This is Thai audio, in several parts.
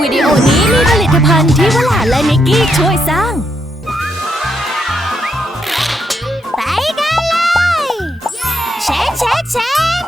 วิดีโอนี้มีผลิตภัณฑ์ที่วลาและนิกกี้ช่วยสร้าง ไปกันเลยเช็คเช็คเช็ค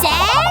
เจ๋ง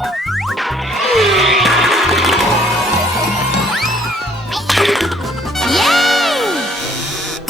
เย้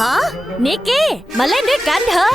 ฮะนิกกี้ มาเล่นด้วยกันเถอะ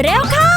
เร็วเข้า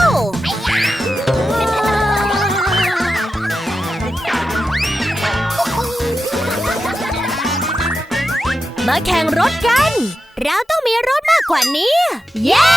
มาแข่งรถกัน เราต้องมีรถมากกว่านี้ เย้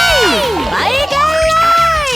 ไปกันเลย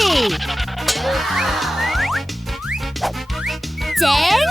เจ๋ง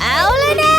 เอาเลยนะ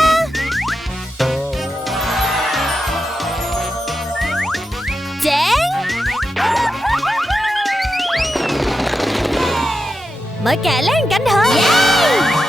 เจ๋ง มาแกะเล่นกันเถอะ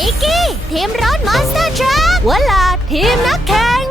นิกกี้ ทีมรถมอนสเตอร์ทรัควลาทีมนักแข่ง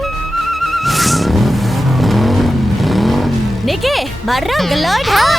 นิกกี้ มาเริ่มกันเลยเถอะ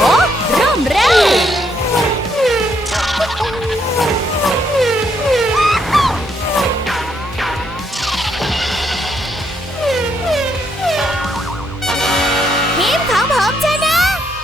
โอ้เริ่มเร็ว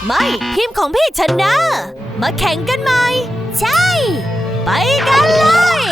ไม่ ทีมของพี่ชนะ มาแข่งกันไหม ใช่ ไปกันเลย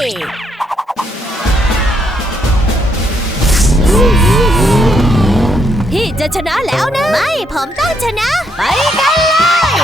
พี่จะชนะแล้วนะ ไม่ ผมต้องชนะ ไปกันเลย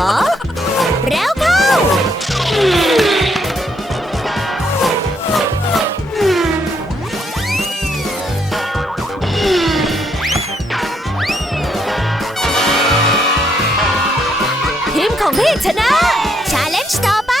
ฮะ มของพี่ชนะ ชาเลนจ์ต่อไป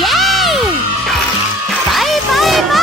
เย้ ไปไปไป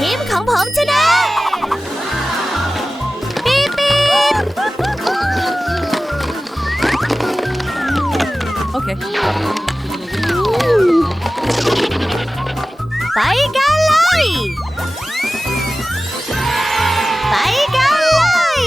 ทีมของผมชนะ ไปกันเลย ไปกันเลย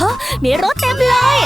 ฮะ มีรถเต็มเลย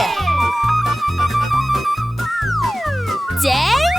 เจ๋ง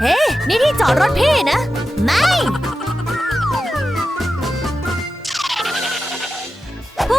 เฮ้ นี่ที่จอดรถพี่นะ ไม่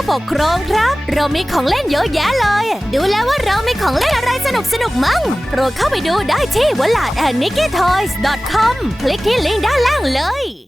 ผู้ปกครองครับ เรามีของเล่นเยอะแยะเลย ดูแล้วว่าเรามีของเล่นอะไรสนุกสนุกมั่งโปรดเข้าไปดูได้ที่วลาดแอนนิกกี้ทอยส์ .com คลิกที่ลิงก์ด้านล่างเลย